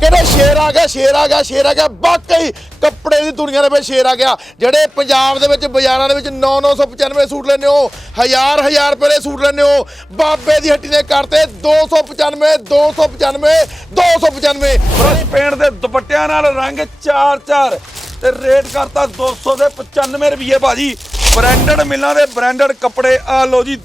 ਕਹਿੰਦੇ ਸ਼ੇਰ ਆ ਗਿਆ, ਸ਼ੇਰ ਆ ਗਿਆ, ਸ਼ੇਰ ਆ ਗਿਆ। ਵਾਕਈ ਕੱਪੜੇ ਦੀ ਦੁਨੀਆ ਦੇ ਵਿੱਚ ਸ਼ੇਰ ਆ ਗਿਆ। ਜਿਹੜੇ ਪੰਜਾਬ ਦੇ ਵਿੱਚ, ਬਾਜ਼ਾਰਾਂ ਦੇ ਵਿੱਚ 9-995 ਸੂਟ ਲੈਂਦੇ ਹੋ ਹਜ਼ਾਰ ਹਜ਼ਾਰ ਰੁਪਏ ਦੇ ਸੂਟ ਲੈਂਦੇ ਹੋ, ਬਾਬੇ ਦੀ ਹੱਟੀ ਨੇ ਕਰਤੇ 295 295 295 ਬਰਸ਼ ਪੇਂਟ ਦੇ ਦੁਪੱਟਿਆਂ ਨਾਲ ਰੰਗ 4-4 ਤੇ ਰੇਟ ਕਰਤਾ 200 ਦੇ 95 ਰੁਪਏ ਭਾਜੀ। ਬ੍ਰਾਂਡਡ ਮਿਲਾਂ ਦੇ ਬ੍ਰਾਂਡਡ ਕੱਪੜੇ ਆ ਲੋ ਜੀ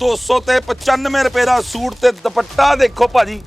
200 ਤੇ 95 ਰੁਪਏ ਦਾ ਸੂਟ ਤੇ ਦੁਪੱਟਾ ਦੇਖੋ ਭਾਜੀ।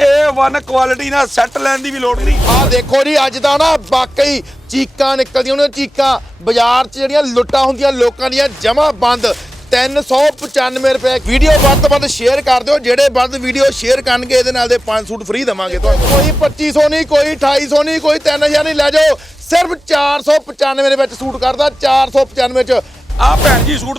ਇਹ ਕੁਆਲਿਟੀ ਨਾਲ ਸੈੱਟ ਲੈਣ ਦੀ ਵੀ ਲੋੜ ਨਹੀਂ। ਆਹ ਦੇਖੋ ਜੀ, ਅੱਜ ਤਾਂ ਨਾ ਵਾਕਈ ਚੀਕਾਂ ਨਿਕਲਦੀਆਂ ਉਹਨਾਂ ਚੀਕਾਂ। ਬਾਜ਼ਾਰ 'ਚ ਜਿਹੜੀਆਂ ਲੁੱਟਾਂ ਹੁੰਦੀਆਂ, ਲੋਕਾਂ ਦੀਆਂ ਜਮਾ ਬੰਦ। 395 ਰੁਪਏ। ਵੀਡੀਓ ਵੱਧ ਤੋਂ ਵੱਧ ਸ਼ੇਅਰ ਕਰ ਦਿਓ, ਜਿਹੜੇ ਵੱਧ ਵੀਡੀਓ ਸ਼ੇਅਰ ਕਰਨਗੇ, ਇਹਦੇ ਨਾਲ ਦੇ ਪੰਜ ਸੂਟ ਫ੍ਰੀ ਦਵਾਂਗੇ ਤੁਹਾਨੂੰ। ਕੋਈ 2500 ਨਹੀਂ, ਕੋਈ 2800 ਨਹੀਂ, ਕੋਈ 3000 ਨਹੀਂ, ਲੈ ਜਾਓ। ਸਿਰਫ 495 ਦੇ ਵਿੱਚ ਸੂਟ ਕਰਦਾ 495 ਚ ਆ ਭੈਣ ਜੀ ਸੂਟ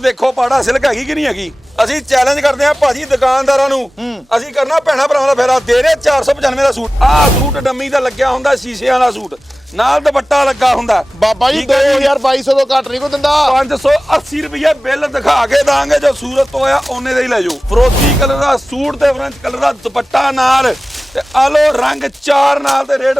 ਦੇਖੋ ਪਾੜਾ ਸਿਲਕ ਹੈਗੀ ਕਿ ਨਹੀਂ ਹੈਗੀ? ਅਸੀਂ ਚੈਲੰਜ ਕਰਦੇ ਆ ਭਾਜੀ ਦੁਕਾਨਦਾਰਾਂ ਨੂੰ। ਅਸੀਂ ਕਰਨਾ ਭੈਣਾ ਭਰਾਵਾਂ ਦਾ ਫੇਰਾ ਦੇ ਰਹੇ 495 ਦਾ ਸੂਟ। ਆਹ ਸੂਟ ਡੰਮੀ ਦਾ ਲੱਗਿਆ ਹੁੰਦਾ ਸ਼ੀਸ਼ਿਆਂ ਦਾ ਸੂਟ। ਨਾਲ ਦੁਪੱਟਾ ਲੱਗਾ ਹੁੰਦਾ। ਬਾਬਾ ਜੀ ਠੀਕ ਹੈ ਜੀ। 2200 ਤੋਂ ਘੱਟ ਨਹੀਂ ਕੋ ਦਿੰਦਾ। 580 ਰੁਪਏ ਬਿੱਲ ਦਿਖਾ ਕੇ ਦਾਂਗੇ ਜੋ ਸੂਰਤ ਤੋਂ ਆਇਆ ਉਹਨੇ ਦਾ ਹੀ ਲੈ ਜਾਓ। ਫਰੋਜ਼ੀ ਕਲਰ ਦਾ ਸੂਟ ਤੇ ਫਰੈਂਚ ਕਲਰ ਦਾ ਦੁਪੱਟਾ ਨਾਲ। ਤੇ ਆ ਲੋ ਰੰਗ ਚਾਰ ਨਾਲ ਤੇ ਰੇਟ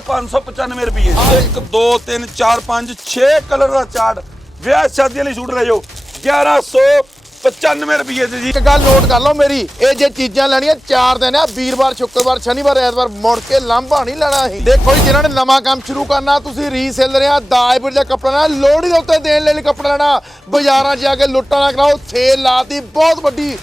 595 ਰੁਪਏ 1 2 3 4 5 6 ਕਲਰ ਦਾ ਚਾਰਟ। ਵਿਆਹ ਸ਼ਾਦੀਆਂ ਲਈ ਸੂਟ ਲੈ ਜਾਓ। 1195 ਰੁਪਏ ਦੇ ਜੀ। ਇੱਕ ਗੱਲ ਨੋਟ ਕਰ ਲਓ ਮੇਰੀ, ਇਹ ਜੇ ਚੀਜ਼ਾਂ ਲੈਣੀਆਂ ਚਾਰ ਦਿਨ ਆ, ਵੀਰਵਾਰ, ਸ਼ੁੱਕਰਵਾਰ, ਸ਼ਨੀਵਾਰ, ਐਤਵਾਰ, ਮੁੜ ਕੇ ਲਾਂਭਾ ਨਹੀਂ ਲੈਣਾ ਅਸੀਂ। ਦੇਖੋ ਜੀ, ਜਿਨ੍ਹਾਂ ਨੇ ਨਵਾਂ ਕੰਮ ਸ਼ੁਰੂ ਕਰਨਾ, ਤੁਸੀਂ ਰੀਸੇਲਰ ਆ ਦਾਜਪੁਰ ਦਾ ਕੱਪੜਾ ਲੈਣਾ ਲੋੜੀ ਦੇ ਉੱਤੇ ਦੇਣ ਲਈ ਕੱਪੜਾ ਲੈਣਾ, ਬਾਜ਼ਾਰਾਂ 'ਚ ਜਾ ਕੇ ਲੁੱਟਾਂ ਨਾ ਕਰਾਓ ਸੇਲ ਲਾਤੀ ਬਹੁਤ ਵੱਡੀ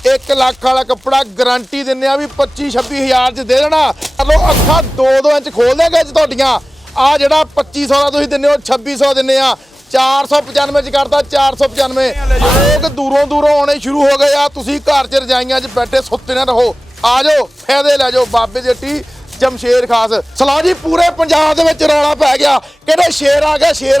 1 ਲੱਖ ਵਾਲਾ ਕੱਪੜਾ ਗਾਰੰਟੀ ਦਿੰਨੇ ਆ ਵੀ 25 26 ਹਜ਼ਾਰ 'ਚ ਦੇ ਦੇਣਾ। ਚਲੋ ਅੱਖਾਂ 2-2 ਇੰਚ ਖੋਲ ਦੇਗਾ ਤੁਹਾਡੀਆਂ। ਆ ਜਿਹੜਾ 2500 ਦਾ ਤੁਸੀਂ ਦਿੰਨੇ ਹੋ 2600 ਦਿੰਨੇ ਆ। 495 ਚ ਕਰਦਾ 495 ਲੋਕ ਦੂਰੋਂ ਦੂਰੋਂ ਆਉਣੇ ਸ਼ੁਰੂ ਹੋ ਗਏ ਆ। ਤੁਸੀਂ ਘਰ 'ਚ ਰਜਾਈਆਂ 'ਚ ਬੈਠੇ ਸੁੱਤੇ ਨਾ ਰਹੋ। ਆ ਜਾਓ, ਫਾਇਦੇ ਲੈ ਜਾਓ। ਬਾਬੇ ਦੀ ਜਮਸ਼ੇਰ ਖਾਸ। ਸਲਾਹ ਜੀ, ਪੂਰੇ ਪੰਜਾਬ ਦੇ ਵਿੱਚ ਰੌਲਾ ਪੈ ਗਿਆ। ਕਿਹੜੇ ਸ਼ੇਰ ਆ ਗਿਆ ਸ਼ੇਰ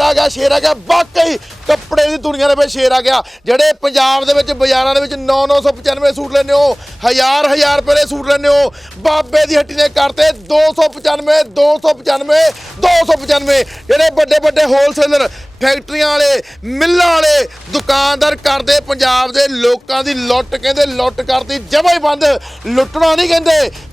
ਆ ਗਿਆ ਸ਼ੇਰ ਆ ਗਿਆ। ਵਾਕਈ ਕੱਪੜੇ ਦੀ ਦੁਨੀਆ ਦੇ ਵਿੱਚ ਸ਼ੇਰ ਆ ਗਿਆ। ਜਿਹੜੇ ਪੰਜਾਬ ਦੇ ਵਿੱਚ ਬਾਜ਼ਾਰਾਂ ਦੇ ਵਿੱਚ 9-995 ਸੂਟ ਲੈਂਦੇ ਹੋ ਹਜ਼ਾਰ ਹਜ਼ਾਰ ਰੁਪਏ ਦੇ ਸੂਟ ਲੈਂਦੇ ਹੋ ਬਾਬੇ ਦੀ ਹੱਟੀ ਨੇ ਕਰਤੇ 295 295 295 ਜਿਹੜੇ ਵੱਡੇ ਵੱਡੇ ਹੋਲਸੇਲਰ ਫੈਕਟਰੀਆਂ ਵਾਲੇ ਮਿੱਲਾਂ ਵਾਲੇ ਦੁਕਾਨਦਾਰ ਕਰਦੇ ਪੰਜਾਬ ਦੇ ਲੋਕਾਂ ਦੀ ਲੁੱਟ ਕਹਿੰਦੇ ਲੁੱਟ ਕਰਤੀ ਜਮਾ ਹੀ ਬੰਦ ਲੁੱਟਣਾ ਨਹੀਂ ਕਹਿੰਦੇ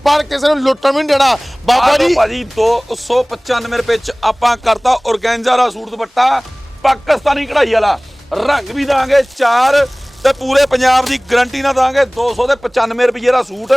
ਪਰ ਕਿਸੇ ਨੂੰ ਲੁੱਟਣ ਵੀ ਨਹੀਂ ਦੇਣਾ। ਬਾਬਾ ਜੀ। ਭਾਜੀ 295 ਰੁਪਏ ਚ ਆਪਾਂ ਕਰਤਾ ਔਰਗੈਂਜ਼ਾ ਦਾ ਸੂਟ ਦੁਪੱਟਾ, ਪਾਕਿਸਤਾਨੀ ਕਢਾਈ ਵਾਲਾ। ਰੰਗ ਵੀ ਦਾਂਗੇ ਚਾਰ ਤੇ ਪੂਰੇ ਪੰਜਾਬ ਦੀ ਗਰੰਟੀ ਨਾਲ ਦਾਂਗੇ 200 ਤੇ 95 ਰੁਪਏ ਦਾ ਸੂਟ।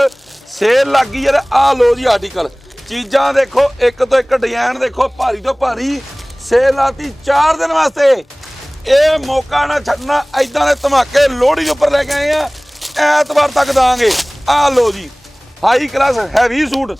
ਸੇਲ ਲੱਗੀ ਯਾਰ ਆਹ ਲੋ ਜੀ ਆਰਟੀਕਲ ਚੀਜ਼ਾਂ ਦੇਖੋ, ਇੱਕ ਤੋਂ ਇੱਕ ਡਿਜ਼ਾਈਨ ਦੇਖੋ, ਭਾਰੀ ਤੋਂ ਭਾਰੀ। ਸੇਲ ਲਾਤੀ 4 ਦਿਨ ਵਾਸਤੇ। ਇਹ ਮੌਕਾ ਨਾ ਛੱਡਣਾ ਐਦਾਂ ਦੇ ਧਮਾਕੇ ਲੋਹੜੀ ਉੱਪਰ ਲੈ ਕੇ ਆਏ ਆ। ਐਤਵਾਰ ਤੱਕ ਦਾਂਗੇ। ਆ ਲੋ ਜੀ ਹਾਈ ਕਲਾਸ ਹੈਵੀ ਸੂਟ।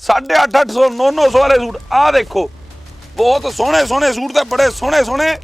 850 800 900 ਵਾਲੇ ਸੂਟ। ਆਹ ਦੇਖੋ ਬਹੁਤ ਸੋਹਣੇ ਸੋਹਣੇ ਸੂਟ ਤੇ ਬੜੇ ਸੋਹਣੇ ਸੋਹਣੇ।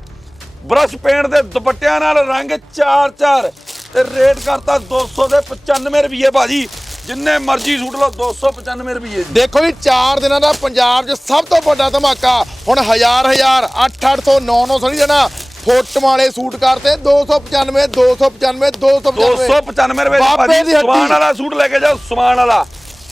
ਬ੍ਰਸ਼ ਪੇਂਟ ਦੇ ਦੁਪੱਟਿਆਂ ਨਾਲ ਰੰਗ 4-4 ਤੇ ਰੇਟ ਕਰਤਾ 200 ਦੇ 95 ਰੁਪਏ ਭਾਜੀ। ਜਿੰਨੇ ਮਰਜ਼ੀ ਸੂਟ ਲਓ 295 ਰੁਪਏ ਦੇਖੋ ਜੀ 4 ਦਿਨਾਂ ਦਾ ਪੰਜਾਬ 'ਚ ਸਭ ਤੋਂ ਵੱਡਾ ਧਮਾਕਾ। ਹੁਣ ਹਜ਼ਾਰ ਹਜ਼ਾਰ 8-800 900 ਨਹੀਂ ਦੇਣਾ। ਫੋਟੋ ਵਾਲੇ ਸੂਟ ਕਰਤੇ 295 295 295 295 ਰੁਪਏ ਬਾਬੇ ਦੀ ਹੱਟੀ। ਸਮਾਨ ਵਾਲਾ ਸੂਟ ਲੈ ਕੇ ਜਾਓ ਸਮਾਨ ਵਾਲਾ।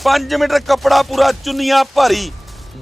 5 ਮੀਟਰ ਕੱਪੜਾ ਪੂਰਾ ਚੁੰਨੀਆਂ ਭਾਰੀ।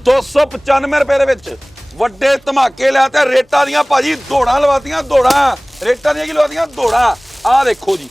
295 ਰੁਪਏ ਦੇ ਵਿੱਚ ਵੱਡੇ ਧਮਾਕੇ ਲਿਆ ਤੇ ਰੇਟਾਂ ਦੀਆਂ ਭਾਜੀ ਦੌੜਾਂ ਲਵਾਤੀਆਂ, ਦੌੜਾਂ। ਰੇਟਾਂ ਦੀਆਂ ਕੀ ਲਵਾਤੀਆਂ? ਦੌੜਾਂ। ਆਹ ਦੇਖੋ ਜੀ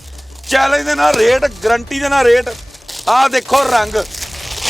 ਚੈਲੰਜ ਦੇ ਨਾਲ ਰੇਟ ਗਰੰਟੀ ਦੇ ਨਾਲ ਰੇਟ ਆਹ ਦੇਖੋ ਰੰਗ।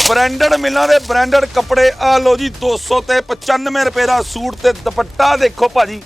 ਬ੍ਰਾਂਡਡ ਮਿਲਾਂ ਦੇ ਬ੍ਰਾਂਡਡ ਕੱਪੜੇ ਆ ਲੋ ਜੀ 200 ਤੇ 95 ਰੁਪਏ ਦਾ ਸੂਟ ਤੇ ਦੁਪੱਟਾ ਦੇਖੋ ਭਾਜੀ।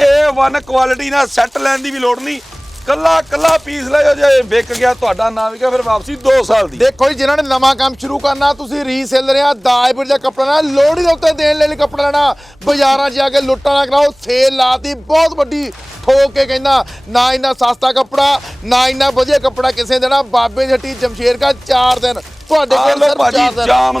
ਇਹ ਵਨ ਕੁਆਲਿਟੀ ਨਾਲ ਸੈੱਟ ਲੈਣ ਦੀ ਵੀ ਲੋੜ ਨਹੀਂ। ਕੱਲਾ ਕੱਲਾ ਪੀਸ ਲਿਓ ਜੇ ਵਿਕ ਗਿਆ ਤੁਹਾਡਾ ਨਾ ਵਿਕਿਆ ਫਿਰ ਵਾਪਸੀ 2 ਸਾਲ ਦੀ। ਦੇਖੋ ਜੀ ਜਿਨ੍ਹਾਂ ਨੇ ਨਵਾਂ ਕੰਮ ਸ਼ੁਰੂ ਕਰਨਾ ਤੁਸੀਂ ਰੀਸੇਲਰ ਆ ਦਾਜਪੁਰ ਦਾ ਕੱਪੜਾ ਲੈਣਾ ਲੋੜੀ ਦੇ ਉੱਤੇ ਦੇਣ ਲਈ ਕੱਪੜਾ ਲੈਣਾ ਬਾਜ਼ਾਰਾਂ 'ਚ ਜਾ ਕੇ ਲੁੱਟਾਂ ਨਾ ਕਰਾਓ ਸੇਲ ਲਾਤੀ ਬਹੁਤ ਵੱਡੀ ਠੋਕ ਕੇ ਕਹਿੰਦਾ ਨਾ ਇੰਨਾ ਸਸਤਾ ਕੱਪੜਾ ਨਾ ਇੰਨਾ ਵਧੀਆ ਕੱਪੜਾ ਕਿਸੇ ਨੇ ਦੇਣਾ ਬਾਬੇ ਦੀ ਹੱਟੀ ਜਮਸ਼ੇਰ ਕਾ 4 ਦਿਨ ਤੁਹਾਡੇ ਆ ਕੋਲ ਭਾਜੀ 4 ਦਿਨ। ਜਾਮ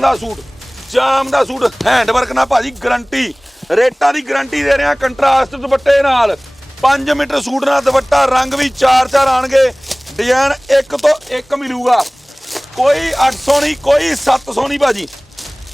ਦਾ ਸੂਟ ਜਾਮ ਦਾ ਸੂਟ ਹੈਂਡ ਵਰਕ ਨਾਲ ਭਾਜੀ ਗਰੰਟੀ ਰੇਟਾਂ ਦੀ ਗਰੰਟੀ ਦੇ ਰਿਹਾ ਕੰਟਰਾਸਟ ਦੁਪੱਟੇ ਨਾਲ। 5 ਮੀਟਰ ਸੂਟ ਨਾਲ ਦੁਪੱਟਾ ਰੰਗ ਵੀ 4-4 ਆਣਗੇ। ਡਿਜ਼ਾਈਨ ਇੱਕ ਤੋਂ ਇੱਕ ਮਿਲੂਗਾ। ਕੋਈ 800 ਨਹੀਂ ਕੋਈ 700 ਨਹੀਂ ਭਾਜੀ।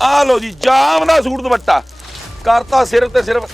ਆ ਲੋ ਜੀ ਜਾਮ ਦਾ ਸੂਟ ਦੁਪੱਟਾ। ਕਰਤਾ ਸਿਰਫ ਤੇ ਸਿਰਫ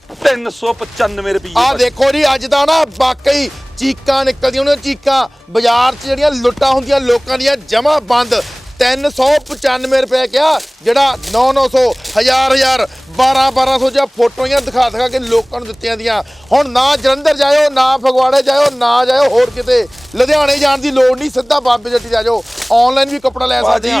395 ਰੁਪਏ ਆ ਦੇਖੋ ਜੀ ਅੱਜ ਤਾਂ ਨਾ ਵਾਕਈ ਚੀਕਾਂ ਨਿਕਲਦੀਆਂ ਉਹਨਾਂ ਚੀਕਾਂ। ਬਾਜ਼ਾਰ 'ਚ ਜਿਹੜੀਆਂ ਲੁੱਟਾਂ ਹੁੰਦੀਆਂ ਲੋਕਾਂ ਦੀਆਂ ਜਮਾ ਬੰਦ। 395 ਰੁਪਏ ਕਿਹਾ ਜਿਹੜਾ 9-900 1000 1000 12 1200 ਜਾਂ ਫੋਟੋਆਂ ਦਿਖਾ ਦਿਖਾ ਕੇ ਲੋਕਾਂ ਨੂੰ ਦਿੱਤੀਆਂ ਦੀਆਂ। ਹੁਣ ਨਾ ਜਲੰਧਰ ਜਾਇਓ ਨਾ ਫਗਵਾੜੇ ਜਾਇਓ ਨਾ ਜਾਇਓ ਹੋਰ ਕਿਤੇ। ਲੁਧਿਆਣੇ ਜਾਣ ਦੀ ਲੋੜ ਨਹੀਂ ਸਿੱਧਾ ਬਾਬੇ ਜੱਟੀ ਜਾ ਜਾਓ। ਆਨਲਾਈਨ ਵੀ ਕੱਪੜਾ ਲੈ ਸਕਦੇ ਆ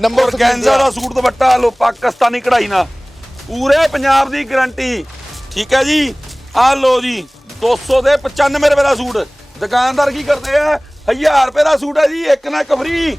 ਨੰਬਰ ਔਰਗੈਂਜ਼ਾ ਦਾ ਸੂਟ ਦੁਪੱਟਾ ਲੋ ਪਾਕਿਸਤਾਨੀ ਕਢਾਈ ਨਾਲ। ਪੂਰੇ ਪੰਜਾਬ ਦੀ ਗਾਰੰਟੀ ਠੀਕ ਹੈ ਜੀ? ਆ ਲੋ ਜੀ 200 ਦੇ 95 ਰੁਪਏ ਦਾ ਸੂਟ। ਦੁਕਾਨਦਾਰ ਕੀ ਕਰਦੇ ਆ? 1000 ਰੁਪਏ ਦਾ ਸੂਟ ਹੈ ਜੀ ਇੱਕ ਨਾ ਇੱਕ ਫ੍ਰੀ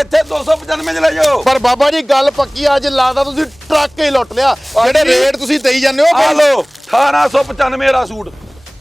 ਇੱਥੇ 295 ਚ ਲੈ ਜਾਓ। ਪਰ ਬਾਬਾ ਜੀ ਗੱਲ ਪੱਕੀ ਆ, ਅੱਜ ਲਾਦਾ ਤੁਸੀਂ ਟਰੱਕ ਹੀ ਲੁੱਟ ਲਿਆ। ਜਿਹੜੇ। ਰੇਟ ਤੁਸੀਂ ਦੇਈ ਜਾਂਦੇ ਹੋ ਆ ਕੋਈ- ਲੋ 1895 ਦਾ ਸੂਟ।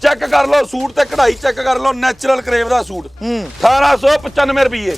ਚੈੱਕ ਕਰ ਲਓ ਸੂਟ ਤੇ ਕਢਾਈ ਚੈੱਕ ਕਰ ਲਓ ਨੈਚੁਰਲ ਕਰੇਵ ਦਾ ਸੂਟ। 1895 ਰੁਪਏ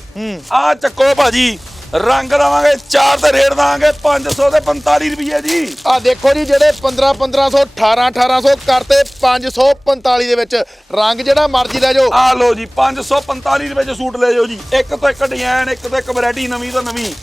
ਆ ਚੱਕੋ ਭਾਜੀ ਰੰਗ ਦਵਾਂਗੇ 4 ਤੇ ਰੇਟ ਦਵਾਂਗੇ 500 ਤੇ 45 ਰੁਪਏ ਜੀ। ਆ ਦੇਖੋ ਜੀ ਜਿਹੜੇ 15 1500 18 1800 ਕਰਤੇ 545 ਦੇ ਵਿੱਚ। ਰੰਗ ਜਿਹੜਾ ਮਰਜ਼ੀ ਲੈ ਜਾਓ। ਆ ਲੋ ਜੀ 545 ਰੁਪਏ ਚ ਸੂਟ ਲੈ ਜਾਓ ਜੀ। ਇੱਕ ਤੋਂ ਇੱਕ ਡਿਜ਼ਾਈਨ ਇੱਕ ਤੋਂ ਇੱਕ ਵੈਰਾਈਟੀ ਨਵੀਂ ਤੋਂ ਨਵੀਂ।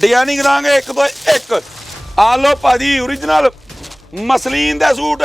ਡਿਜ਼ਾਈਨਿੰਗ ਦਾਂਗੇ ਇੱਕ ਤੋਂ ਇੱਕ। ਆ ਲੋ ਭਾਜੀ origignal ਮਸਲੀਨ ਦੇ ਸੂਟ।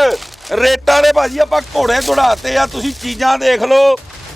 ਰੇਟਾਂ ਦੇ ਭਾਜੀ ਆਪਾਂ ਘੋੜੇ ਦੌੜਾਤੇ ਆ ਤੁਸੀਂ ਚੀਜ਼ਾਂ ਦੇਖ ਲਓ।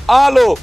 ਆ ਲੋ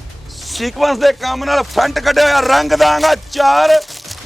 ਸੀਕੁਐਂਸ ਦੇ ਕੰਮ ਨਾਲ ਫਰੰਟ ਕੱਢਿਆ ਹੋਇਆ ਰੰਗ ਦਾਂਗਾ ਚਾਰ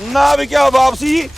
ਨਾ ਵਿਕਿਆ ਵਾਪਸੀ।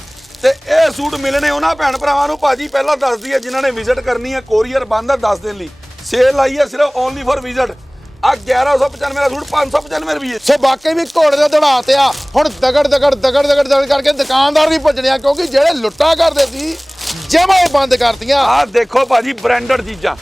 ਤੇ ਇਹ ਸੂਟ ਮਿਲਣੇ ਉਹਨਾਂ ਭੈਣ ਭਰਾਵਾਂ ਨੂੰ ਭਾਜੀ ਪਹਿਲਾਂ ਦੱਸ ਦਈਏ ਜਿਨ੍ਹਾਂ ਨੇ ਵਿਜ਼ਿਟ ਕਰਨੀ ਹੈ ਕੋਰੀਅਰ ਬੰਦ ਹੈ 10 ਦਿਨ ਲਈ। ਸੇਲ ਲਾਈ ਹੈ ਸਿਰਫ ਓਨਲੀ ਫॉर ਵਿਜ਼ਿਟ ਆ 1195 ਦਾ ਸੂਟ 595 ਰੁਪਏ। ਸੋ ਵਾਕਈ ਵੀ ਘੋੜੇ ਦਾ ਦੜਾਤੇ ਆ। ਹੁਣ ਦਗੜ ਦਗੜ ਦਗੜ ਦਗੜ ਦਗੜ ਕਰਕੇ ਦੁਕਾਨਦਾਰ ਵੀ ਭੱਜਣੇ ਆ ਕਿਉਂਕਿ ਜਿਹੜੇ ਲੁੱਟਾ ਕਰਦੇ ਸੀ ਜਮਾ ਬੰਦ ਕਰਤੀਆਂ। ਆ ਦੇਖੋ ਭਾਜੀ ਬ੍ਰਾਂਡਡ ਚੀਜ਼ਾਂ।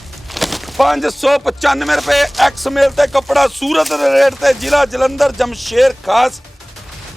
595 ਰੁਪਏ ਐਕਸ ਮੇਲ ਤੇ ਕੱਪੜਾ ਸੂਰਤ ਦੇ ਰੇਟ ਤੇ ਜ਼ਿਲ੍ਹਾ ਜਲੰਧਰ ਜਮਸ਼ੇਰ ਖਾਸ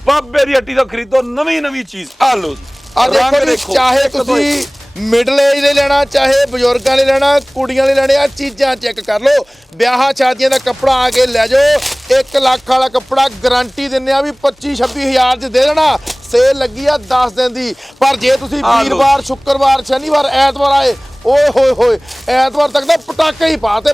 ਬਾਬੇ ਦੀ ਹੱਟੀ ਤੋਂ ਖਰੀਦੋ ਨਵੀਂ ਨਵੀਂ ਚੀਜ਼। ਆ ਜੀ। ਆ ਦੇਖੋ ਜੀ ਚਾਹੇ ਤੁਸੀਂ ਮਿਡਲ ਏਜ ਦੇ ਲੈਣਾ ਚਾਹੇ ਬਜ਼ੁਰਗਾਂ ਦੇ ਲੈਣਾ ਕੁੜੀਆਂ ਦੇ ਲੈਣੇ ਆ ਚੀਜ਼ਾਂ ਚੈੱਕ ਕਰ ਲਓ। ਵਿਆਹਾਂ ਸ਼ਾਦੀਆਂ ਦਾ ਕੱਪੜਾ ਆ ਕੇ ਲੈ ਜਾਓ। 1 ਲੱਖ ਵਾਲਾ ਕੱਪੜਾ ਗਾਰੰਟੀ ਦਿੰਨੇ ਆ ਵੀ 25 26000 ਚ ਦੇ ਦੇਣਾ। ਸੇਲ ਲੱਗੀ ਆ 10 ਦਿਨ ਦੀ। ਪਰ ਜੇ ਤੁਸੀਂ। ਵੀਰਵਾਰ ਸ਼ੁੱਕਰਵਾਰ ਸ਼ਨੀਵਾਰ ਐਤਵਾਰ ਆਏ ਓਏ ਹੋਏ ਹੋਏ ਐਤਵਾਰ ਤੱਕ ਤਾਂ ਪਟਾਕੇ ਹੀ ਪਾਤੇ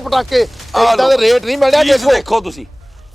ਪਟਾਕੇ। ਆ ਇਦਾਂ ਲਓ। ਦੇ ਰੇਟ ਨਹੀਂ ਮਿਲਿਆ ਚੀਜ਼ ਦੇਖੋ ਦੇਖੋ ਤੁਸੀਂ।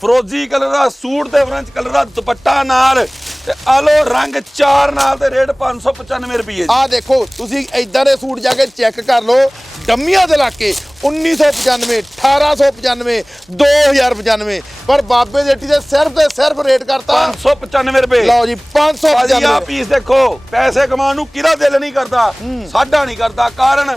ਫਰੋਜ਼ੀ ਕਲਰ ਦਾ ਸੂਟ ਤੇ ਫਰੈਂਚ ਕਲਰ ਦਾ ਦੁਪੱਟਾ ਨਾਲ ਤੇ ਆ ਲਓ ਰੰਗ ਚਾਰ ਨਾਲ ਤੇ ਰੇਟ 595 ਰੁਪਏ ਜੀ। ਆ ਦੇਖੋ ਤੁਸੀਂ ਇਦਾਂ ਦੇ ਸੂਟ ਜਾ ਕੇ ਚੈੱਕ ਕਰ ਲਓ ਡੰਮੀਆਂ ਦੇ ਲਾਕੇ 1995 1895 2095 ਪਰ ਬਾਬੇ ਦੀ ਹੱਟੀ ਦੇ ਸਿਰਫ ਤੇ ਸਿਰਫ ਰੇਟ ਕਰਤਾ। 595 ਰੁਪਏ। ਲਓ ਜੀ ਭਾਜੀ ਆ 595 ਪੀਸ ਦੇਖੋ ਪੈਸੇ ਕਮਾਉਣ ਨੂੰ ਕਿਹਦਾ ਦਿਲ ਨਹੀਂ ਕਰਦਾ। ਸਾਡਾ ਨਹੀਂ ਕਰਦਾ ਕਾਰਨ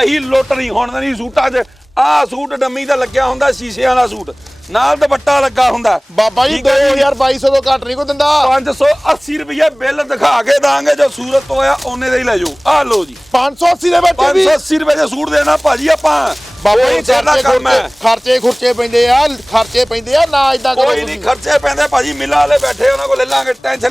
ਅਹੀ ਲੁੱਟ ਨਹੀਂ ਹੁਣ ਨਹੀਂ ਸੂਟਾਂ 'ਚ ਆਹ ਸੂਟ ਡੰਮੀ ਦਾ ਲੱਗਿਆ ਹੁੰਦਾ ਸ਼ੀਸ਼ਿਆਂ ਦਾ ਸੂਟ। ਨਾਲ ਦੁਪੱਟਾ ਲੱਗਾ ਹੁੰਦਾ। ਬਾਬਾ ਜੀ ਠੀਕ ਹੈ ਜੀ। 2200 ਤੋਂ ਘੱਟ ਨਹੀਂ ਕੋ ਦਿੰਦਾ। 580 ਰੁਪਏ ਬਿੱਲ ਦਿਖਾ ਕੇ ਦਾਂਗੇ ਜੋ ਸੂਰਤ ਤੋਂ ਆਇਆ ਉਹਨੇ ਦੇ ਹੀ ਲੈ ਜਾਓ। ਆਹ ਲਓ ਜੀ। 580 ਦੇ ਵਿੱਚ ਵੀ। 580 ਰੁਪਏ ਦੇ ਸੂਟ ਦੇਣਾ ਭਾਜੀ ਆਪਾਂ। ਬਾਬਾ ਜੀ ਖਰਚੇ ਕੰਮ ਹੈ। ਖੁਰਚੇ ਖਰਚੇ ਪੈਂਦੇ ਆ ਖਰਚੇ ਪੈਂਦੇ ਆ ਨਾ ਇਦਾਂ ਕਰੋ ਕੋਈ ਨਹੀਂ ਖਰਚੇ ਪੈਂਦੇ ਭਾਜੀ ਮਿੱਲਾਂ ਵਾਲੇ ਬੈਠੇ ਉਹਨਾਂ ਕੋਲ ਲੈ ਲਾਂਗੇ ਟੈਨਸ਼ਨ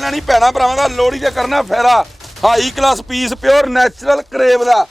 ਲੈਣੀ ਪੈਣਾ ਭਰਾਵਾਂ ਦਾ ਲੋੜੀ ਤੇ ਕਰਨਾ ਫੇਰਾ। High class piece pure natural crepe ਦਾ।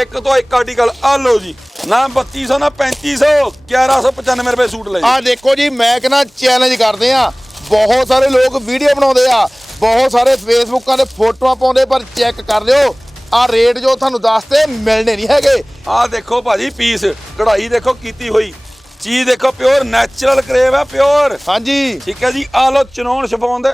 ਇੱਕ ਤੋਂ ਇੱਕ ਆਰਟੀਕਲ ਆ ਲਓ ਜੀ। ਨਾ 3200 ਨਾ 3500 1195 ਰੁਪਏ ਸੂਟ ਲੈ ਆ ਦੇਖੋ ਜੀ ਮੈਂ ਕਹਿੰਦਾ ਚੈਲੰਜ ਕਰਦੇ ਆ ਬਹੁਤ ਸਾਰੇ ਲੋਕ ਵੀਡੀਓ ਬਣਾਉਂਦੇ ਆ। ਬਹੁਤ ਸਾਰੇ ਫੇਸਬੁੱਕਾਂ ਤੇ ਫੋਟੋਆਂ ਪਾਉਂਦੇ ਪਰ ਚੈੱਕ ਕਰ ਲਿਓ। ਆ ਰੇਟ ਜੋ ਤੁਹਾਨੂੰ ਦੱਸਦੇ ਮਿਲਣੇ ਨਹੀਂ ਹੈਗੇ। ਆ ਦੇਖੋ ਭਾਜੀ ਪੀਸ ਕਢਾਈ ਦੇਖੋ ਕੀਤੀ ਹੋਈ। ਚੀਜ਼ ਦੇਖੋ ਪਿਓਰ ਨੈਚੁਰਲ ਕਰੇਵ ਹੈ ਪਿਓਰ ਹਾਂਜੀ। ਠੀਕ ਹੈ ਜੀ ਆ ਲੋ ਚਨੌਨ ਸ਼ਿਫੋਨ ਦੇ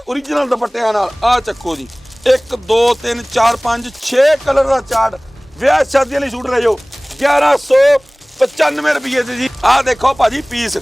origignal ਦੁਪੱਟਿਆਂ ਨਾਲ। ਆ ਚੱਕੋ ਜੀ। 1 2 3 4 5 6 ਕਲਰ ਦਾ ਚਾਰਟ। ਵਿਆਹ ਸ਼ਾਦੀ ਲਈ ਸੂਟ ਲੈ ਜਾਓ। 1195 ਰੁਪਏ ਦੇ ਜੀ। ਆ ਦੇਖੋ ਭਾਜੀ ਪੀਸ।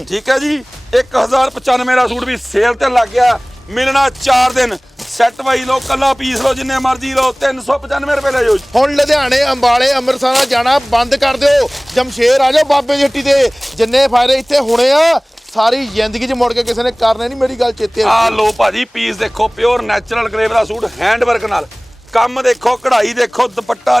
ਠੀਕ ਹੈ ਜੀ? 1095 ਦਾ ਸੂਟ ਵੀ ਸੇਲ ਤੇ ਲੱਗ ਗਿਆ। ਮਿਲਣਾ 4 ਦਿਨ। ਸੈੱਟ ਵਾਈ ਲੋ ਕੱਲਾ ਪੀਸ ਲੋ ਜਿੰਨੇ ਮਰਜ਼ੀ ਲੋ 395 ਰੁਪਏ ਲੈ ਜਾਓ ਜੀ। ਹੁਣ ਲੁਧਿਆਣੇ ਅੰਬਾਲੇ ਅੰਮ੍ਰਿਤਸਰ ਜਾਣਾ ਬੰਦ ਕਰ ਦਿਓ। ਜਮਸ਼ੇਰ ਆ ਜਾਓ ਬਾਬੇ ਦੀ। ਹੱਟੀ ਤੇ ਜਿੰਨੇ ਫਾਇਦੇ ਇੱਥੇ ਹੋਣੇ ਆ ਸਾਰੀ ਜ਼ਿੰਦਗੀ 'ਚ ਮੁੜ ਕੇ ਕਿਸੇ ਨੇ ਕਰਨੇ ਨਹੀਂ ਮੇਰੀ ਗੱਲ ਚੇਤੇ ਆ। ਲੋ ਭਾਜੀ ਪੀਸ ਦੇਖੋ ਪਿਓਰ ਨੈਚੁਰਲ ਗਰੇਵ ਦਾ ਸੂਟ ਹੈਂਡ ਵਰਕ ਨਾਲ। ਕੰਮ ਦੇਖੋ ਕਢਾਈ ਦੇਖੋ ਦੁਪੱਟਾ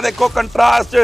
ਦੇਖੋ ਕੰਟਰਾਸਟ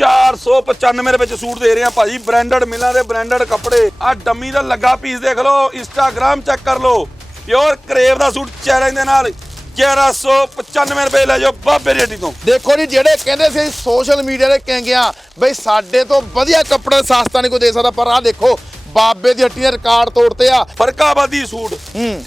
495 ਰੁਪਏ ਚ ਸੂਟ ਦੇ ਰਹੇ ਆ ਭਾਜੀ। ਬ੍ਰਾਂਡਡ ਮਿਲਾਂ ਦੇ ਬ੍ਰਾਂਡਡ ਕੱਪੜੇ। ਆ ਡੰਮੀ ਦਾ ਲੱਗਾ ਪੀਸ ਦੇਖ ਲਓ। ਇੰਸਟਾਗ੍ਰam ਚੈੱਕ ਕਰ ਲਓ। ਪਿਓਰ ਕਰੇਵ ਦਾ ਸੂਟ ਚੈਲੰਜ ਦੇ ਨਾਲ। 1195 ਰੁਪਏ ਲੈ ਜਾਓ ਬਾਬੇ ਰੇਡੀ ਤੋਂ। ਦੇਖੋ ਜੀ ਜਿਹੜੇ ਕਹਿੰਦੇ ਸੀ ਸੋਸ਼ਲ ਮੀਡੀਆ ਦੇ ਕਹਿੰਗਿਆਂ ਬਈ ਸਾਡੇ ਤੋਂ ਵਧੀਆ ਕੱਪੜਾ ਸਸਤਾ ਨਹੀਂ ਕੋਈ ਦੇ ਸਕਦਾ ਪਰ ਆ ਦੇਖੋ ਬਾਬੇ ਦੀ ਹੱਟੀ ਨੇ ਰਿਕਾਰਡ ਤੋੜਤੇ ਆ। ਫਰਕਾਬਾਦੀ ਸੂਟ।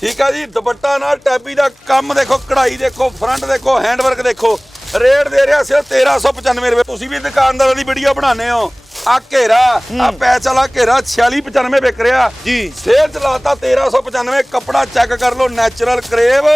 ਠੀਕ ਆ ਜੀ ਦੁਪੱਟਾ ਨਾਲ ਟੈਬੀ ਦਾ ਕੰਮ ਦੇਖੋ ਕਢਾਈ ਦੇਖੋ ਫਰੰਟ ਦੇਖੋ ਹੈਂਡ ਵਰਕ ਦੇਖੋ। ਰੇਟ ਦੇ ਰਿਹਾ ਸਿਰਫ 1395 ਰੁਪਏ। ਤੁਸੀਂ ਵੀ ਦੁਕਾਨਦਾਰਾਂ ਦੀ ਵੀਡੀਓ ਬਣਾਉਂਦੇ ਹੋ। ਆ ਘੇਰਾ ਆ ਪੈਚ ਵਾਲਾ ਘੇਰਾ 4695 ਵਿਕ ਰਿਹਾ। ਜੀ। ਸੇਲ ਚਲਾਤਾ 1395 ਕੱਪੜਾ ਚੈੱਕ ਕਰ ਲਓ ਨੈਚੁਰਲ ਕਰੇਵ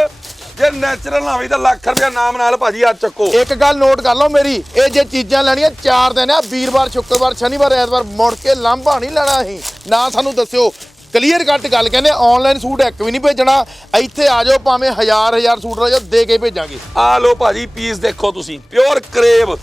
ਜੇ ਨੈਚੁਰਲ ਨਾ ਹੋਈ ਤਾਂ ਲੱਖ ਰੁਪਇਆ ਨਾਮ ਨਾਲ ਭਾਜੀ ਆ ਚੱਕੋ। ਇੱਕ ਗੱਲ ਨੋਟ ਕਰ ਲਓ ਮੇਰੀ ਇਹ ਜੇ ਚੀਜ਼ਾਂ ਲੈਣੀਆਂ ਚਾਰ ਦਿਨ ਆ ਵੀਰਵਾਰ ਸ਼ੁੱਕਰਵਾਰ ਸ਼ਨੀਵਾਰ ਐਤਵਾਰ ਮੁੜ ਕੇ ਲਾਂਭਾ ਨਹੀਂ ਲੈਣਾ ਅਸੀਂ। ਨਾ ਸਾਨੂੰ ਦੱਸਿਓ ਕਲੀਅਰ ਕੱਟ ਗੱਲ ਕਹਿੰਦੇ ਆਨਲਾਈਨ ਸੂਟ ਇੱਕ ਵੀ ਨਹੀਂ ਭੇਜਣਾ ਇੱਥੇ ਆ ਜਾਓ ਭਾਵੇਂ ਹਜ਼ਾਰ ਹਜ਼ਾਰ ਸੂਟ ਜਾਓ ਦੇ ਕੇ ਭੇਜਾਂਗੇ। ਆ ਲੋ ਭਾਜੀ ਪੀਸ ਦੇਖੋ ਤੁਸੀਂ ਪਿਓਰ ਕਰੇਵ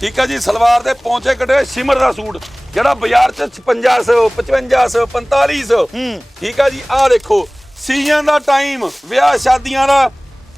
ਠੀਕ ਆ ਜੀ ਸਲਵਾਰ ਦੇ ਪੌਂਚੇ ਕੱਢੇ ਸ਼ਿਮਰ ਦਾ ਸੂਟ ਜਿਹੜਾ ਬਾਜ਼ਾਰ ਚ 5600 5500 4500 ਠੀਕ ਆ ਜੀ ਆ ਦੇਖੋ ਸੀਜ਼ਨ ਦਾ ਟਾਈਮ ਵਿਆਹ ਸ਼ਾਦੀਆਂ ਦਾ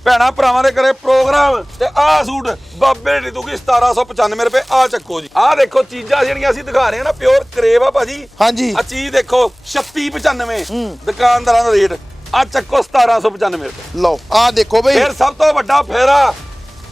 ਭੈਣਾ ਭਰਾਵਾਂ ਦੇ ਕਰੇ ਪ੍ਰੋਗਰਾਮ ਤੇ ਆਹ ਸੂਟ ਬਾਬੇ ਦੀ ਦੂਗੀ 1795 ਰੁਪਏ ਆ ਚੱਕੋ ਜੀ। ਆਹ ਦੇਖੋ ਚੀਜ਼ਾਂ ਜਿਹੜੀਆਂ ਅਸੀਂ ਦਿਖਾ ਰਹੇ ਹਾਂ ਨਾ ਪਿਓਰ ਕਰੇਵ ਆ ਭਾਜੀ। ਹਾਂਜੀ। ਆ ਚੀਜ਼ ਦੇਖੋ 3695 ਦੁਕਾਨਦਾਰਾਂ ਦਾ ਰੇਟ। ਆ ਚੱਕੋ 1795 ਰੁਪਏ। ਲਓ ਆ ਦੇਖੋ ਬਈ। ਫਿਰ ਸਭ ਤੋਂ ਵੱਡਾ ਫੇਰਾ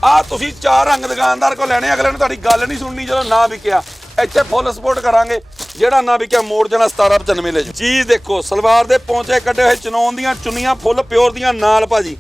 ਆ ਤੁਸੀਂ ਚਾਰ ਰੰਗ ਦੁਕਾਨਦਾਰ ਕੋ ਲੈਣੇ ਅਗਲੇ ਨੇ ਤੁਹਾਡੀ ਗੱਲ ਨਹੀਂ ਸੁਣਨੀ ਜਦੋਂ ਨਾ ਵਿਕਿਆ। ਇੱਥੇ ਫੁੱਲ ਸਪੋਰਟ ਕਰਾਂਗੇ ਜਿਹੜਾ ਨਾ ਵਿਕਿਆ ਮੋੜ ਜਾਣਾ 1795 ਲੈ ਜਾਓ। ਚੀਜ਼ ਦੇਖੋ ਸਲਵਾਰ ਦੇ ਪੌਂਚੇ ਕੱਢੇ ਹੋਏ ਚਨੌਨ ਦੀਆਂ ਚੁੰਨੀਆਂ ਫੁੱਲ ਪਿਓਰ ਦੀਆਂ ਨਾਲ ਭਾਜੀ।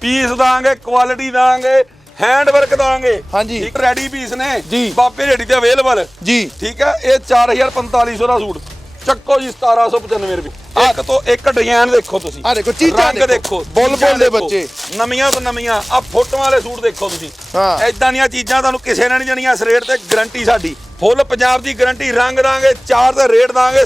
ਪੀਸ ਦਾਂਗੇ ਕੁਆਲਿਟੀ ਦਾਂਗੇ ਹੈਂਡ ਵਰਕ ਦਾਂਗੇ ਹਾਂਜੀ। ਇੱਕ ਰੈਡੀ ਪੀਸ ਨੇ ਜੀ। ਬਾਬੇ ਰੇਡੀ ਤੇ ਅਵੇਲੇਬਲ ਜੀ ਠੀਕ ਹੈ ਇਹ 4500 ਦਾ ਸੂਟ ਚੱਕੋ ਜੀ 1795 ਰੁਪਏ ਇੱਕ ਤੋਂ ਇੱਕ ਡਿਜ਼ਾਈਨ ਦੇਖੋ ਤੁਸੀਂ ਆਹ ਦੇਖੋ, ਚੀਜ਼ਾਂ ਦੇਖੋ, ਬੁੱਲ ਬੁੱਲ ਦੇ। ਬੱਚੇ। ਨਵੀਆਂ ਤੋਂ ਨਵੀਆਂ ਆ ਫੋਟੋਆਂ ਵਾਲੇ ਸੂਟ ਦੇਖੋ ਤੁਸੀਂ ਹਾਂ। ਐਦਾਂ ਦੀਆਂ ਚੀਜ਼ਾਂ ਤੁਹਾਨੂੰ ਕਿਸੇ ਨੇ ਨਹੀਂ ਜਣੀਆਂ ਇਸ ਰੇਟ ਤੇ ਗਾਰੰਟੀ ਸਾਡੀ ਫੁੱਲ ਪੰਜਾਬ ਦੀ ਗਾਰੰਟੀ ਰੰਗ ਦਾਂਗੇ ਚਾਰ ਦਾ ਰੇਟ ਦਾਂਗੇ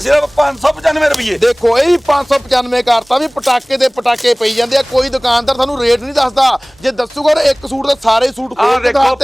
ਸਿਰਫ 595 ਰੁਪਏ ਦੇਖੋ ਇਹ ਵੀ 595 ਕਰਤਾ ਵੀ ਪਟਾਕੇ ਦੇ ਪਟਾਕੇ ਪਈ ਜਾਂਦੇ ਆ ਕੋਈ ਦੁਕਾਨਦਾਰ ਤੁਹਾਨੂੰ ਰੇਟ ਨਹੀਂ ਦੱਸਦਾ। ਜੇ ਦੱਸੂਗਾ ਤਾਂ ਇੱਕ ਸੂਟ ਦੇ ਸਾਰੇ ਸੂਟ ਖੋਲ ਕੇ ਦੇਖੋ,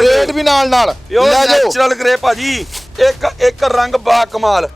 ਰੇਟ। ਵੀ ਨਾਲ ਨਾਲ। ਪਿਓਰ ਲੈ ਜਾਓ। ਨੈਚੁਰਲ ਗ੍ਰੇ ਭਾਜੀ ਇੱਕ ਇੱਕ ਰੰਗ ਬਾ ਕਮਾਲ।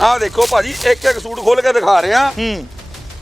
ਆਹ ਦੇਖੋ ਭਾਜੀ ਇੱਕ ਇੱਕ ਸੂਟ ਖੋਲ ਕੇ ਦਿਖਾ ਰਹੇ। ਹੂੰ।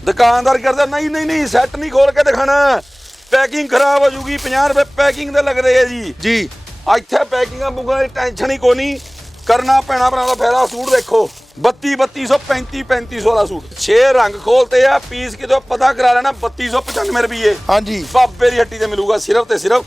ਦੁਕਾਨਦਾਰ ਕਰਦਾ ਨਹੀਂ ਨਹੀਂ ਨਹੀਂ ਸੈੱਟ ਨਹੀਂ ਖੋਲ ਕੇ ਦਿਖਾਣਾ। ਪੈਕਿੰਗ ਖਰਾਬ ਹੋ ਜੂਗੀ 50 ਰੁਪਏ ਪੈਕਿੰਗ ਦੇ ਲੱਗਦੇ ਆ ਜੀ। ਜੀ। ਇੱਥੇ ਪੈਕਿੰਗਾਂ ਬੁੱਕਾਂ ਦੀ ਟੈਨਸ਼ਨ ਹੀ ਕੋਈ ਨਹੀਂ। ਕਰਨਾ ਪੈਣਾ ਭਰਾ ਦਾ ਫਾਇਦਾ ਸੂਟ ਦੇਖੋ। 32 3200 35 3500 ਦਾ ਸੂਟ। 6 ਰੰਗ ਖੋਲਤੇ ਆ ਪੀਸ ਕਿਤੋਂ ਪਤਾ ਕਰਾ ਲੈਣਾ 3295 ਰੁਪਏ ਹਾਂਜੀ। ਬਾਬੇ ਦੀ ਹੱਟੀ ਤੇ ਮਿਲੂਗਾ ਸਿਰਫ ਤੇ ਸਿਰਫ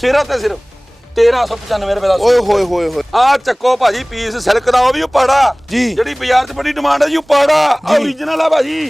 ਸਿਰਫ ਤੇ ਸਿਰਫ 1395 ਰੁਪਏ ਦਾ ਸੂਟ। ਓਏ ਹੋਏ ਹੋਏ ਹੋਏ। ਆ ਚੱਕੋ ਭਾਜੀ ਪੀਸ ਸਿਲਕ ਦਾ ਉਹ ਵੀ ਉਪਾੜਾ। ਜਿਹੜੀ ਬਾਜ਼ਾਰ 'ਚ ਬੜੀ ਡਿਮਾਂਡ ਹੈ ਜੀ ਉਪਾੜਾ। ਓਰੀਜਨਲ ਆ ਭਾਜੀ।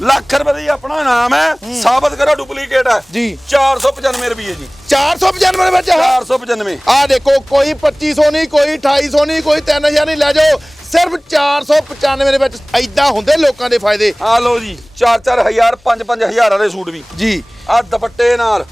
ਲੱਖ ਰੁਪਏ ਦਾ ਆਪਣਾ ਨਾਮ ਹੈ ਸਾਬਤ ਕਰੋ ਡੁਪਲੀਕੇਟ ਹੈ। ਜੀ। 495 ਰੁਪਏ ਜੀ। 495 ਦੇ ਵਿੱਚ 495 ਆ ਦੇਖੋ ਕੋਈ 2500 ਨਹੀਂ ਕੋਈ 2800 ਨਹੀਂ ਕੋਈ 3000 ਨਹੀਂ ਲੈ ਜਾਓ। ਸਿਰਫ 495 ਦੇ ਵਿੱਚ ਐਦਾਂ ਹੁੰਦੇ ਲੋਕਾਂ ਦੇ ਫਾਇਦੇ। ਆ ਲਓ ਜੀ 4-4000 5-5000 ਵਾਲੇ ਸੂਟ ਵੀ। ਜੀ। ਆ ਦੁਪੱਟੇ ਨਾਲ।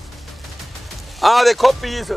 ਆ ਦੇਖੋ ਪੀਸ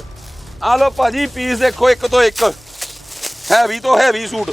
ਆ ਲਓ ਭਾਜੀ ਪੀਸ ਦੇਖੋ ਇੱਕ ਤੋਂ ਇੱਕ। ਹੈਵੀ ਤੋਂ heavy suit.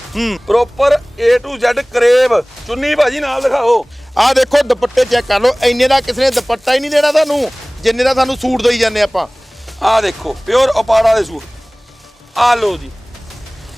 Proper A to Z crepe. ਚੁੰਨੀ ਭਾਜੀ ਨਾਲ ਦਿਖਾਓ। ਆ ਦੇਖੋ ਦੁਪੱਟੇ ਚੈੱਕ ਕਰ ਲਓ ਇੰਨੇ ਦਾ ਕਿਸੇ ਨੇ ਦੁਪੱਟਾ ਹੀ ਨਹੀਂ ਦੇਣਾ ਤੁਹਾਨੂੰ ਜਿੰਨੇ ਦਾ ਤੁਹਾਨੂੰ ਸੂਟ ਦੇਈ ਜਾਂਦੇ ਆਪਾਂ। ਆ ਦੇਖੋ ਪਿਓਰ ਉਪਾੜਾ ਦੇ ਸੂਟ। ਆ ਲਓ ਜੀ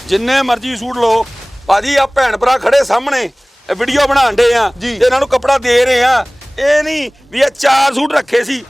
ਜਿੰਨੇ ਮਰਜ਼ੀ ਸੂਟ ਲਓ ਭਾਜੀ ਆ ਭੈਣ ਭਰਾ ਖੜੇ ਸਾਹਮਣੇ ਇਹ ਵੀਡੀਓ ਬਣਾਉਂਦੇ ਆ। ਤੇ ਇਹਨਾਂ ਨੂੰ ਕੱਪੜਾ ਦੇ ਰਹੇ ਆ। ਇਹ ਨਹੀਂ ਵੀ ਇਹ ਚਾਰ ਸੂਟ ਰੱਖੇ ਸੀ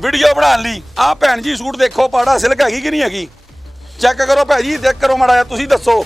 ਵੀਡੀਓ ਬਣਾਉਣ ਲਈ। ਆ ਭੈਣ ਜੀ ਸੂਟ ਦੇਖੋ ਪਾੜਾ ਸਿਲਕ ਹੈਗੀ ਕਿ ਨਹੀਂ ਹੈਗੀ? ਚੈੱਕ ਕਰੋ ਭਾਜੀ ਚੈੱਕ ਕਰੋ ਮਾੜਾ ਤੁਸੀਂ ਦੱਸੋ।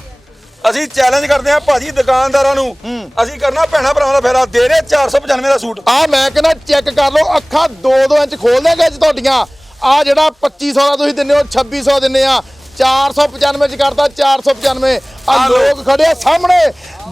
ਅਸੀਂ ਚੈਲੰਜ ਕਰਦੇ ਆ ਭਾਜੀ ਦੁਕਾਨਦਾਰਾਂ ਨੂੰ। ਅਸੀਂ ਕਰਨਾ ਭੈਣਾ ਭਰਾਵਾਂ ਦਾ ਫੇਰਾ। ਦੇ ਰਹੇ 495 ਦਾ ਸੂਟ। ਆ ਮੈਂ ਕਹਿੰਦਾ ਚੈੱਕ ਕਰ ਲਓ ਅੱਖਾਂ 2-2 ਇੰਚ ਖੋਲ ਦੇਗਾ ਅੱਜ ਤੁਹਾਡੀਆਂ। ਆ ਜਿਹੜਾ 2500 ਦਾ ਤੁਸੀਂ ਦਿੰਦੇ ਹੋ 2600 ਦਿੰਦੇ ਆ। 495 ਚ ਕਰਤਾ 495 ਆ। ਲੋਕ ਖੜੇ ਆ ਸਾਹਮਣੇ।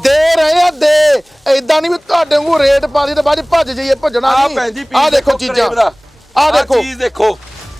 ਦੇ ਰਹੇ ਆ ਦੇ। ਐਦਾਂ ਨਹੀਂ ਵੀ ਤੁਹਾਡੇ ਵਾਂਗੂ ਰੇਟ ਪਾ ਦੀ ਤੇ ਬਾਅਦ ਭੱਜ ਜਾਈਏ ਭੱਜਣਾ ਨਹੀਂ। ਜੀ ਆ ਦੇਖੋ ਚੀਜ਼ਾਂ। ਆ ਦੇਖੋ। ਚੀਜ਼ ਦੇਖੋ।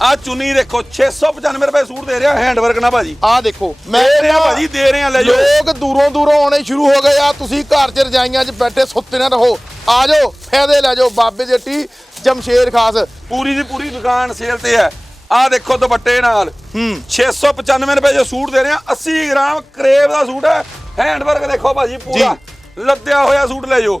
ਆ ਚੁੰਨੀ ਦੇਖੋ 695 ਰੁਪਏ ਸੂਟ ਦੇ ਰਿਹਾ ਹੈਂਡ ਵਰਕ ਨਾ ਭਾਜੀ। ਆ ਦੇਖੋ ਮੈਂ ਦੇ ਰਹੇ ਭਾਜੀ ਦੇ ਰਹੇ ਲੈ ਜਾਓ। ਲੋਕ ਦੂਰੋਂ ਦੂਰੋਂ ਆਉਣੇ ਸ਼ੁਰੂ ਹੋ ਗਏ ਆ ਤੁਸੀਂ ਘਰ 'ਚ ਰਜਾਈਆਂ 'ਚ ਬੈਠੇ ਸੁੱਤੇ ਨਾ ਰਹੋ। ਆ ਜਾਓ ਫਾਇਦੇ ਲੈ ਜਾਓ ਬਾਬੇ ਹੱਟੀ ਜਮਸ਼ੇਰ ਖਾਸ। ਪੂਰੀ ਦੀ ਪੂਰੀ ਦੁਕਾਨ ਸੇਲ ਤੇ ਹੈ। ਆ ਦੇਖੋ ਦੁਪੱਟੇ ਨਾਲ। ਹੂੰ। 695 ਰੁਪਏ ਜੋ ਸੂਟ ਦੇ ਰਹੇ ਆ 80 ਗ੍ਰਾਮ ਕਰੇਵ ਦਾ ਸੂਟ ਹੈ। ਹੈਂਡ ਵਰਕ ਦੇਖੋ ਭਾਜੀ ਪੂਰਾ। ਲੱਦਿਆ ਹੋਇਆ ਸੂਟ ਲੈ ਜਾਓ।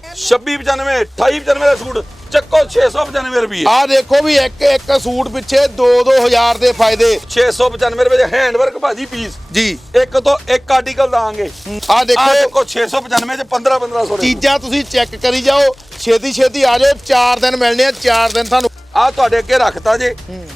2695 2895 ਦਾ ਸੂਟ। ਚੱਕੋ 695 ਰੁਪਏ। ਆ ਦੇਖੋ ਵੀ ਇੱਕ ਇੱਕ ਸੂਟ ਪਿੱਛੇ 2-2000 ਦੇ ਫਾਇਦੇ। 695 ਰੁਪਏ ਦੇ ਹੈਂਡ ਵਰਕ ਭਾਜੀ ਪੀਸ ਜੀ। ਇੱਕ ਤੋਂ ਇੱਕ ਆਰਟੀਕਲ ਦਾਂਗੇ। ਆ ਦੇਖੋ। ਦੇਖੋ 695 ਚ 15 1500 ਦੇ ਚੀਜ਼ਾਂ ਤੁਸੀਂ ਚੈੱਕ ਕਰੀ ਜਾਓ। ਛੇਤੀ ਛੇਤੀ ਆ ਜਾਓ। 4 ਦਿਨ ਮਿਲਣੇ ਆ 4 ਦਿਨ ਤੁਹਾਨੂੰ ਆ ਤੁਹਾਡੇ ਅੱਗੇ ਰੱਖਤਾ ਜੇ।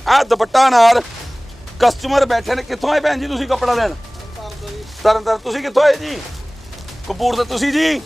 ਆ ਦੁਪੱਟਾ ਨਾਲ ਕਸਟਮਰ ਬੈਠੇ ਨੇ। ਕਿੱਥੋਂ ਆਏ ਭੈਣ ਜੀ ਤੁਸੀਂ ਕੱਪੜਾ ਲੈਣ? ਤਰਨ ਤਰਨ ਤੁਸੀਂ ਕਿੱਥੋਂ ਆਏ ਜੀ? ਕਪੂਰ ਤੋਂ ਤੁਸੀਂ ਜੀ?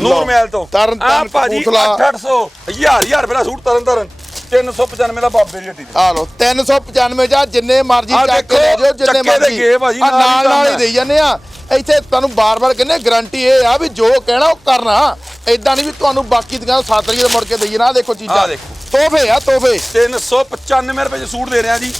ਨੂਰ ਮਹਿਲ ਤੋਂ। ਤਰਨ ਤਾਰਨ, ਕਪੂਰਥਲਾ। 800 ਹਜ਼ਾਰ ਹਜ਼ਾਰ ਰੁਪਏ ਦਾ ਸੂਟ ਤਰਨ ਤਰਨ। 395 ਦਾ ਬਾਬੇ ਦੀ ਹੱਟੀ ਆ ਲਓ 395 ਜਾਂ ਜਿੰਨੇ ਮਰਜ਼ੀ ਚੱਕ ਕੇ ਲੈ ਜਾਓ ਜਿੰਨੇ ਦੇ ਮਰਜ਼ੀ। ਨਾਲ ਨਾਲ ਹੀ ਦੇਈ ਜਾਂਦੇ ਆ। ਇੱਥੇ ਤੁਹਾਨੂੰ ਬਾਰ-ਬਾਰ ਕਹਿੰਦੇ ਗਾਰੰਟੀ ਇਹ ਆ ਵੀ ਜੋ ਕਹਿਣਾ ਉਹ ਕਰਨਾ। ਐਦਾਂ ਨਹੀਂ ਵੀ ਤੁਹਾਨੂੰ ਬਾਕੀ ਦੁਕਾਨ ਸੱਤ ਰੁਪਏ ਦੇ ਮੁੜ ਕੇ ਦੇਈਏ ਨਾ ਦੇਖੋ ਚੀਜ਼ਾਂ। ਤੋਹਫੇ ਆ ਤੋਹਫੇ। 395 ਰੁਪਏ ਚ ਸੂਟ ਦੇ ਰਿਹਾ ਜੀ।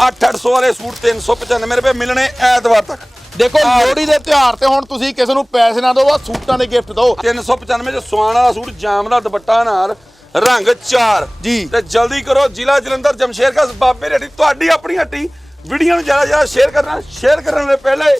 8-800 ਵਾਲੇ ਸੂਟ 395 ਰੁਪਏ ਮਿਲਣੇ ਐਤਵਾਰ ਤੱਕ। ਦੇਖੋ ਲੋਹੜੀ ਦੇ ਤਿਉਹਾਰ ਤੇ ਹੁਣ ਤੁਸੀਂ ਕਿਸੇ ਨੂੰ ਪੈਸੇ ਨਾ ਦਿਓ ਆ ਸੂਟਾਂ ਦੇ ਗਿਫਟ ਦਿਓ। 395 ਚ ਸਵਾਨ ਵਾਲਾ ਸੂਟ ਜਾਮ ਦਾ ਦੁਪੱਟਾ ਨਾਲ ਰੰਗ ਚਾਰ। ਜੀ। ਤੇ ਜਲਦੀ ਕਰੋ ਜ਼ਿਲ੍ਹਾ ਜਲੰਧਰ ਜਮਸ਼ੇਰ ਕਾ ਬਾਬੇ ਰੇਡੀ ਤੁਹਾਡੀ ਆਪਣੀ ਹੱਟੀ। ਵੀਡੀਓ ਨੂੰ ਜ਼ਿਆਦਾ ਜ਼ਿਆਦਾ ਸ਼ੇਅਰ ਕਰਨਾ ਸ਼ੇਅਰ ਕਰਨ ਦੇ ਪਹਿਲੇ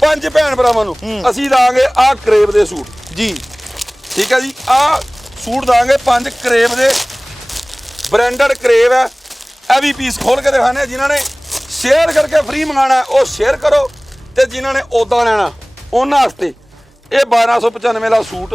ਪੰਜ ਭੈਣ ਭਰਾਵਾਂ ਨੂੰ ਅਸੀਂ ਦਾਂਗੇ ਆਹ ਕਰੇਬ ਦੇ ਸੂਟ। ਜੀ। ਠੀਕ ਹੈ ਜੀ ਆਹ ਸੂਟ ਦਾਂਗੇ ਪੰਜ ਕਰੇਬ ਦੇ। ਬ੍ਰਾਂਡਡ ਕਰੇਬ ਹੈ। ਇਹ ਵੀ ਪੀਸ ਖੋਲ ਕੇ ਦਿਖਾਣੇ ਜਿਨ੍ਹਾਂ ਨੇ ਸ਼ੇਅਰ ਕਰਕੇ ਫ੍ਰੀ ਮੰਗਾਣਾ ਉਹ ਸ਼ੇਅਰ ਕਰੋ। ਤੇ ਜਿਨ੍ਹਾਂ ਨੇ ਉਦਾਂ ਲੈਣਾ ਉਹਨਾਂ ਵਾਸਤੇ। ਇਹ 1295 ਦਾ ਸੂਟ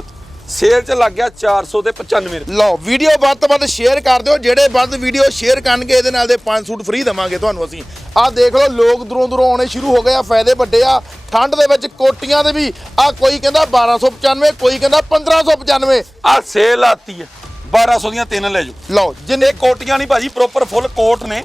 ਸੇਲ 'ਚ ਲੱਗ ਗਿਆ 400 ਤੇ 95 ਰੁਪਏ। ਲਓ ਵੀਡੀਓ ਵੱਧ ਤੋਂ ਵੱਧ ਸ਼ੇਅਰ ਕਰ ਦਿਓ। ਜਿਹੜੇ ਵੱਧ ਵੀਡੀਓ ਸ਼ੇਅਰ ਕਰਨਗੇ ਇਹਦੇ ਨਾਲ ਦੇ ਪੰਜ ਸੂਟ ਫ੍ਰੀ ਦਵਾਂਗੇ ਤੁਹਾਨੂੰ ਅਸੀਂ। ਆਹ ਦੇਖ ਲਓ ਲੋਕ ਦੂਰੋਂ ਦੂਰੋਂ ਆਉਣੇ ਸ਼ੁਰੂ ਹੋ ਗਏ ਆ ਫਾਇਦੇ ਵੱਡੇ ਆ। ਠੰਡ ਦੇ ਵਿੱਚ ਕੋਟੀਆਂ ਦੇ ਵੀ ਆ ਕੋਈ ਕਹਿੰਦਾ 1295 ਕੋਈ ਕਹਿੰਦਾ 1595 ਆ ਸੇਲ ਆਤੀ ਹੈ 1200 ਦੀਆਂ ਤਿੰਨ ਲੈ ਜਾਓ। ਲਓ ਜਿੰਨੇ ਕੋਟੀਆਂ ਨਹੀਂ ਭਾਜੀ ਪ੍ਰੋਪਰ ਫੁੱਲ ਕੋਟ ਨੇ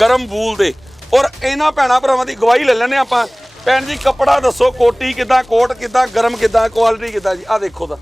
ਗਰਮ ਵੂਲ ਦੇ। ਔਰ ਇਹਨਾਂ ਭੈਣਾ ਭਰਾਵਾਂ ਦੀ ਗਵਾਹੀ ਲੈ ਲੈਣੇ ਆਪਾਂ। ਭੈਣ ਜੀ ਕੱਪੜਾ ਦੱਸੋ ਕੋਟੀ ਕਿਦਾਂ ਕੋਟ ਕਿਦਾਂ ਗਰਮ ਕਿਦਾਂ ਕੁਆਲਿਟੀ ਕਿਦਾਂ ਜੀ? ਆ ਦੇਖੋ ਤਾਂ।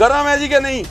ਗਰਮ ਹੈ ਜੀ ਕਿ ਨਹੀਂ?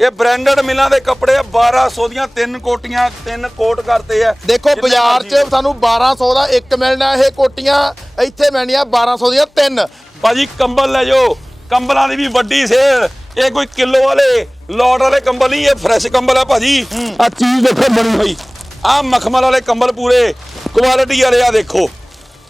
ਇਹ ਬ੍ਰਾਂਡਡ ਮਿਲਾਂ ਦੇ ਕੱਪੜੇ ਆ, 1200 ਦੀਆਂ ਤਿੰਨ ਕੋਟੀਆਂ ਤਿੰਨ ਕੋਟ ਕਰਤੇ ਆ। ਦੇਖੋ ਬਾਜ਼ਾਰ 'ਚ ਸਾਨੂੰ 1200 ਦਾ ਇੱਕ ਮਿਲਣਾ ਇਹ ਕੋਟੀਆਂ ਇੱਥੇ ਮਿਲਣੀਆਂ 1200 ਦੀਆਂ ਤਿੰਨ। ਭਾਜੀ ਕੰਬਲ ਲੈ ਜਾਓ। ਕੰਬਲਾਂ ਦੀ ਵੀ ਵੱਡੀ ਸੇਲ ਇਹ ਕੋਈ ਕਿਲੋ ਵਾਲੇ ਲੋਟ ਵਾਲੇ ਕੰਬਲ ਨਹੀਂ ਇਹ ਫਰੈਸ਼ ਕੰਬਲ ਆ ਭਾਜੀ। ਆ ਚੀਜ਼ ਦੇਖੋ ਬਣੀ ਹੋਈ। ਆ ਮਖਮਲ ਵਾਲੇ ਕੰਬਲ ਪੂਰੇ। ਕੁਆਲਿਟੀ ਵਾਲੇ ਆ ਦੇਖੋ।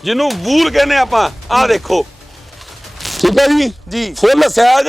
ਜਿਹਨੂੰ ਵੂਲ ਕਹਿੰਦੇ ਆਪਾਂ ਆ ਦੇਖੋ। ਠੀਕ ਹੈ ਜੀ? ਜੀ। ਫੁੱਲ ਸਾਈਜ਼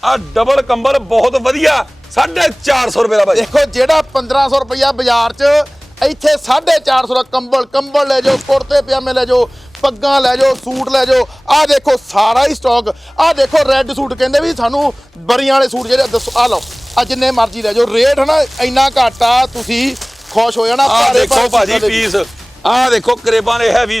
ਆ ਡਬਲ ਕੰਬਲ ਬਹੁਤ ਵਧੀਆ 450 ਰੁਪਏ ਦਾ ਭਾਜੀ ਦੇਖੋ ਜਿਹੜਾ 1500 ਰੁਪਇਆ ਬਾਜ਼ਾਰ 'ਚ ਇੱਥੇ 450 ਦਾ ਕੰਬਲ ਕੰਬਲ ਲੈ ਜਾਓ ਕੁੜਤੇ ਪਜਾਮੇ ਲੈ ਜਾਓ ਪੱਗਾਂ ਲੈ ਜਾਓ ਸੂਟ ਲੈ ਜਾਓ ਆਹ ਦੇਖੋ ਸਾਰਾ ਹੀ ਸਟਾਕ ਆਹ ਦੇਖੋ ਰੈੱਡ ਸੂਟ ਕਹਿੰਦੇ ਵੀ ਸਾਨੂੰ ਬਰੀਆਂ ਵਾਲੇ ਸੂਟ ਜਿਹੜੇ ਦੱਸੋ ਆ ਲਓ ਆ ਜਿੰਨੇ ਮਰਜ਼ੀ ਲੈ ਜਾਓ ਰੇਟ ਹਨਾ ਇੰਨਾ ਘੱਟ ਆ ਤੁਸੀਂ ਖੁਸ਼ ਹੋ ਜਾਣਾ ਆ ਦੇਖੋ ਭਾਜੀ। ਪੀਸ ਆ ਦੇਖੋ ਕਰੇਬਾਂ ਦੇ ਹੈਵੀ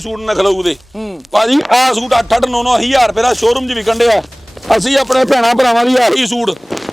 ਸੂਟ ਨਖਲਊ ਦੇ ਭਾਜੀ ਆ ਸੂਟ 8 8 9 9 ਹਜ਼ਾਰ ਰੁਪਏ ਦਾ ਸ਼ੋਰੂਮ 'ਚ ਵਿਕਣ ਡਿਆ ਅਸੀਂ ਆਪਣੇ ਭੈਣਾ ਭਰਾਵਾਂ ਦੀ ਆਹੀ ਸੂਟ।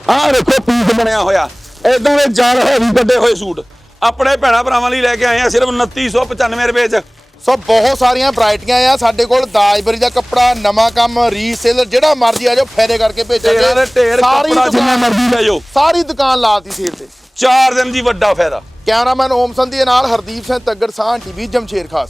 ਆ ਦੇਖੋ ਪੀਸ ਬਣਿਆ ਹੋਇਆ। ਇਦਾਂ ਦੇ ਜਲ ਹੈਵੀ ਕੱਢੇ ਹੋਏ ਸੂਟ। ਆਪਣੇ ਭੈਣਾ ਭਰਾਵਾਂ ਲਈ ਲੈ ਕੇ ਆਏ ਆ ਸਿਰਫ 2995 ਰੁਪਏ 'ਚ। ਸੋ ਬਹੁਤ ਸਾਰੀਆਂ ਵੈਰਾਈਟੀਆਂ ਆ। ਸਾਡੇ ਕੋਲ ਦਾਜਬਰੀ ਦਾ ਕੱਪੜਾ ਨਵਾਂ ਕੰਮ ਰੀਸੇਲਰ ਜਿਹੜਾ ਮਰਜ਼ੀ ਆ ਜਾਓ ਫਾਇਦੇ ਕਰਕੇ ਭੇਜਾਂਗੇ ਸਾਰੀ ਕੱਪੜਾ ਜਿੰਨਾ ਦੁਕਾਨ ਮਰਜ਼ੀ ਲੈ ਜਾਓ। ਸਾਰੀ ਦੁਕਾਨ ਲਾਤੀ ਸੇਲ ਤੇ 4 ਦਿਨ ਜੀ ਵੱਡਾ ਫਾਇਦਾ। ਕੈਮਰਾਮੈਨ ਓਮ ਸੰਧੀ ਦੇ ਨਾਲ ਹਰਦੀਪ ਸਿੰਘ ਤੱਗੜ ਸਾਹ ਟੀਵੀ, ਜਮਸ਼ੇਰ ਖਾਸ।